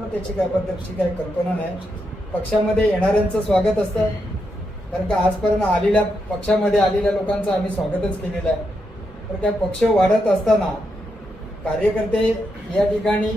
त्याची काय बद्दलची काही कल्पना नाही. पक्षामध्ये येणाऱ्यांचं स्वागत असतं. कारण का आजपर्यंत आलेल्या पक्षामध्ये आलेल्या लोकांचं आम्ही स्वागतच केलेलं आहे. तर काय पक्ष वाढत असताना कार्यकर्ते या ठिकाणी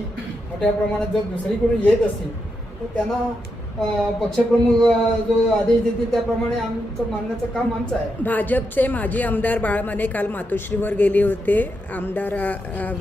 मोठ्या प्रमाणात जर दुसरीकडून येत असतील तर त्यांना पक्षप्रमुख जो आदेश देतील त्याप्रमाणे आमचं मानण्याचं काम आमचं आहे. भाजपचे माजी आमदार बाळमाने काल मातोश्रीवर गेले होते. आमदार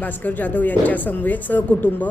भास्कर जाधव यांच्या समवेत सहकुटुंब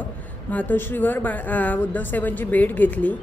मातोश्रीवर बा उद्धवसाहेबांची भेट घेतली.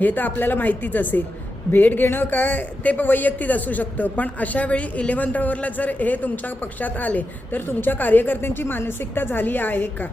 हे तर आपल्याला माहितीच असेल. भेट घेणं काय ते प- वैयक्तिक असू शकतं. पण अशा वेळी इलेव्हन्थ आवरला जर हे तुमच्या पक्षात आले तर तुमच्या कार्यकर्त्यांची मानसिकता झाली आहे का?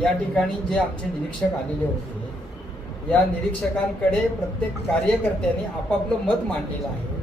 या ठिकाणी जे आमचे निरीक्षक आलेले होते या निरीक्षकांकडे प्रत्येक कार्यकर्त्याने आपापलं मत मांडलेलं आहे.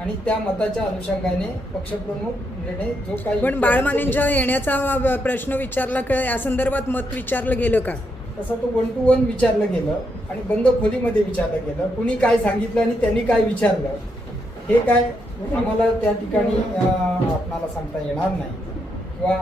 आणि त्या मताच्या अनुषंगाने पक्षप्रमुख निर्णय जो काही पण बाळमानेंच्या येण्याचा प्रश्न विचारला का या संदर्भात मत विचारलं गेलं का? तसं तो वन टू वन विचारलं गेलं आणि बंद खोलीमध्ये विचारलं गेलं. कुणी काय सांगितलं आणि त्यांनी काय विचारलं? हे काय आम्हाला त्या ठिकाणी आपणाला सांगता येणार नाही. किंवा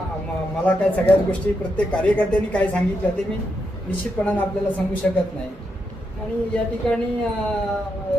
मला काय सगळ्याच गोष्टी प्रत्येक कार्यकर्त्यांनी काय सांगितलं ते मी निश्चितपणाने आपल्याला सांगू शकत नाही. आणि या ठिकाणी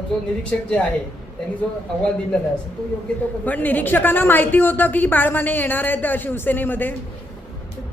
जो निरीक्षक जे आहे त्यांनी जो अहवाल दिलेला आहे तो योग्य तो पण निरीक्षकांना माहिती होतं की बाळमाने येणार आहेत शिवसेनेमध्ये?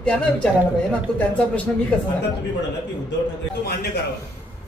त्यांना विचारायला पाहिजे ना तो त्यांचा प्रश्न मी कसं आता सांगणार? तुम्ही म्हणाला की उद्धव ठाकरे तो मान्य करावा.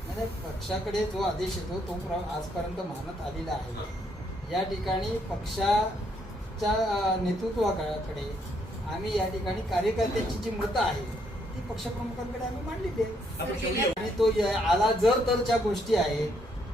आणि पक्षाकडे जो आदेश येतो तो प्र- आजपर्यंत मानत आलेला आहे. या ठिकाणी पक्षाच्या अं, नेतृत्वाकडे आम्ही या ठिकाणी कार्यकर्त्यांची जी मतं आहे ती पक्षप्रमुखांकडे आम्ही मांडलेली आपण आहे आणि तो या- आला जर तरच्या गोष्टी आहेत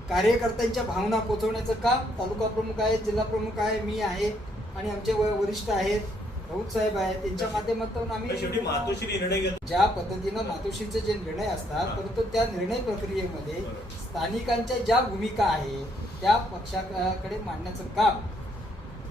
कार्यकर्त्यांच्या भावना पोचवण्याचं काम तालुका प्रमुख आहे जिल्हा प्रमुख आहे मी आहे आणि आमचे वरिष्ठ आहेत राऊत साहेब आहेत त्यांच्या माध्यमातून आम्ही मातोश्री निर्णय घेतो ज्या पद्धतीनं मातोश्रीचे जे निर्णय असतात परंतु त्या निर्णय प्रक्रियेमध्ये स्थानिकांच्या ज्या भूमिका आहे त्या पक्षाकडे मांडण्याचं काम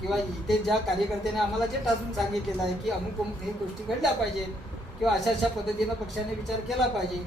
किंवा इथे ज्या कार्यकर्त्याने आम्हाला जे टाचून सांगितलेलं आहे की अमुक अमुक हे गोष्टी घडल्या पाहिजेत किंवा अशा अशा पद्धतीनं पक्षाने विचार केला पाहिजे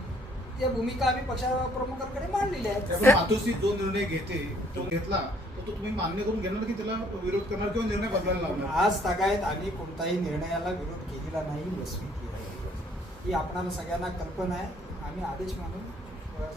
त्या भूमिका आम्ही पक्षप्रमुखांकडे मांडलेल्या आहेत. मातोश्री जो निर्णय घेते तो घेतला तो तुम्ही मान्य करून घेणार की त्याला विरोध करणार किंवा निर्णय बदलायला लावणार? आज तागायत आम्ही कोणताही निर्णयाला विरोध केलेला नाही यशस्वी केला ही आपणाला सगळ्यांना कल्पना आहे. आम्ही आदेश मानून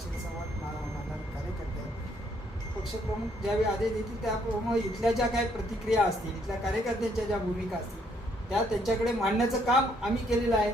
शिवसंवाद मानणारे कार्यकर्ते आहेत. पक्षप्रमुख ज्यावेळी आदेश देतील त्याप्रमाणे इथल्या ज्या काही प्रतिक्रिया असतील इथल्या कार्यकर्त्यांच्या ज्या भूमिका असतील त्या त्यांच्याकडे मांडण्याचं काम आम्ही केलेलं आहे.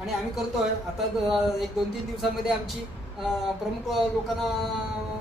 आणि आम्ही करतोय. आता द- एक दोन तीन दिवसामध्ये आमची अं, प्रमुख लोकांना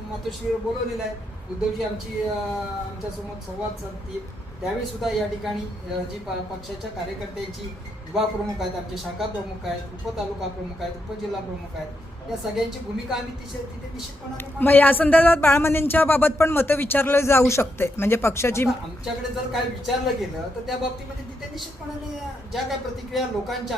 मातोश्रीवर बोलवलेलं आहे. उद्धवजी आमची अं, आमच्यासमोर संवाद साधतील. त्यावेळी सुद्धा या ठिकाणी जी प- पक्षाच्या कार्यकर्त्यांची विभाग प्रमुख आहेत आमचे शाखा प्रमुख आहेत उपतालुका प्रमुख आहेत उपजिल्हा प्रमुख आहेत या सगळ्यांची भूमिका आम्ही तिथे तिथे निश्चितपणाने मग. या संदर्भात बाळमानेंच्या बाबत पण मतं विचारलं जाऊ शकते. म्हणजे पक्षाची आमच्याकडे जर काय विचारलं गेलं तर त्या बाबतीमध्ये तिथे निश्चितपणाने ज्या काय प्रतिक्रिया लोकांच्या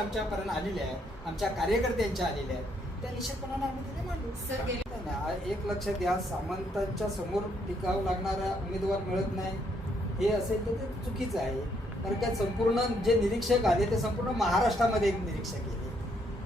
आमच्यापर्यंत आलेल्या आहेत आमच्या कार्यकर्त्यांच्या आलेल्या आहेत त्या निश्चितपणाने आम्ही तिथे मांडू. नाही, एक लक्ष द्या सामंतांच्या समोर टिकावं लागणारा उमेदवार मिळत नाही. हे असेल तर ते चुकीचं आहे. कारण त्या संपूर्ण जे निरीक्षक आले ते संपूर्ण महाराष्ट्रामध्ये एक निरीक्षक गेले.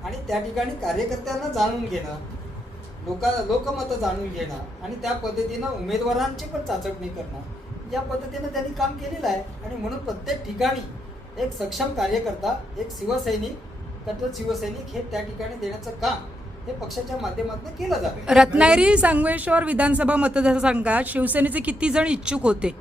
आणि त्या ठिकाणी कार्यकर्त्यांना जाणून घेणं लोका लोकमतं जाणून घेणं आणि त्या पद्धतीनं उमेदवारांची पण चाचपणी करणं या पद्धतीनं त्यांनी काम केलेलं आहे. आणि म्हणून प्रत्येक ठिकाणी एक सक्षम कार्यकर्ता एक शिवसैनिक कट्टर शिवसैनिक हे त्या ठिकाणी देण्याचं काम हे पक्षाच्या माध्यमातून केलं जातं. रत्नागिरी संगमेश्वर विधानसभा मतदारसंघात शिवसेनेचे किती जण इच्छुक होते?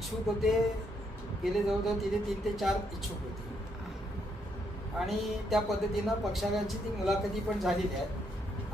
इच्छुक होते गेले जवळजवळ तिथे तीन ते चार इच्छुक होते. आणि त्या पद्धतीनं पक्षांची ती मुलाखती पण झालेली आहे.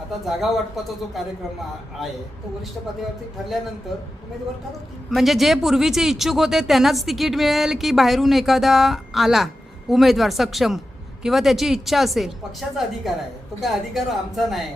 आता जागा वाटपाचा जो कार्यक्रम आहे तो वरिष्ठ पदावरती ठरल्यानंतर उमेदवार ठरवतील. म्हणजे जे पूर्वीचे इच्छुक होते त्यांनाच तिकीट मिळेल की बाहेरून एखादा आला उमेदवार सक्षम किंवा त्याची इच्छा असेल? पक्षाचा अधिकार आहे. तो काय अधिकार आमचा नाही.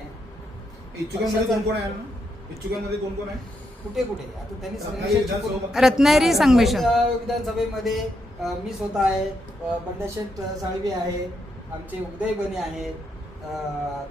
इच्छुकांमध्ये कोण कोण आहे? इच्छुकांमध्ये कोण कोण आहे? कुठे कुठे? आता त्यांनी रत्नागिरी. अ, विधानसभेमध्ये मी स्वतः आहे अ, बंडाशेठ साळवी आहे आमचे उदय बने आहेत अ,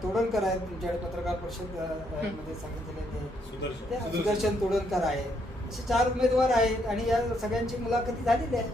तोडणकर आहेत तुमच्याकडे पत्रकार परिषदमध्ये सांगितलेले ते. सुदर्शन तोडणकर आहे. असे चार उमेदवार आहेत आणि या सगळ्यांची मुलाखती झालेली आहे.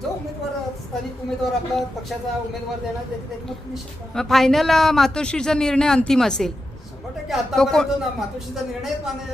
जो उमेदवार स्थानिक उमेदवार आपला पक्षाचा उमेदवार देणार त्याच्यात एकमत निश्चित फायनल मातोश्रीचा निर्णय अंतिम असेल. तो को- आतापर्यंत ना मातोश्रीचा निर्णय मान्य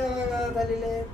झालेले आहेत.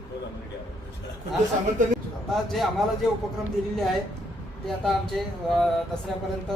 आता जे आम्हाला जे उपक्रम दिलेले आहेत ते आता आमचे दसऱ्यापर्यंत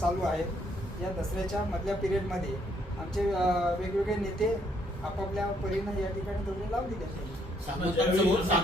चालू आहेत. या दसऱ्याच्या मधल्या पिरियडमध्ये आमचे वेगवेगळे नेते आपापल्या परीनं या ठिकाणी धोरणे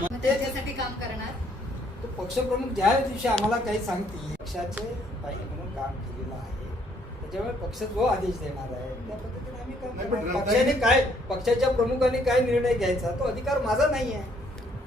मग त्याच्यासाठी काम करणार? तो पक्षप्रमुख ज्या दिवशी आम्हाला काही सांगतील पक्षाचे बाई म्हणून काम केलेलं आहे. त्याच्यामुळे पक्ष जो आदेश देणार आहे. त्या पद्धतीने आम्ही काम पक्षाने काय पक्षाच्या प्रमुखांनी काय निर्णय घ्यायचा? तो अधिकार माझा नाही आहे.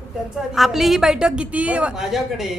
तो त्यांचा आपली ही. बैठक किती माझ्याकडे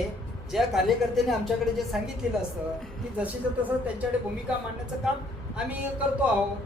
ज्या कार्यकर्त्यांनी आमच्याकडे जे सांगितलेलं असतं की जशीच्या तसं त्यांच्याकडे भूमिका मांडण्याचं काम आम्ही करतो आहोत.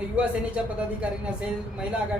युवा सेनेच्या पदाधिकाऱ्यांनी असेल महिला आघाडी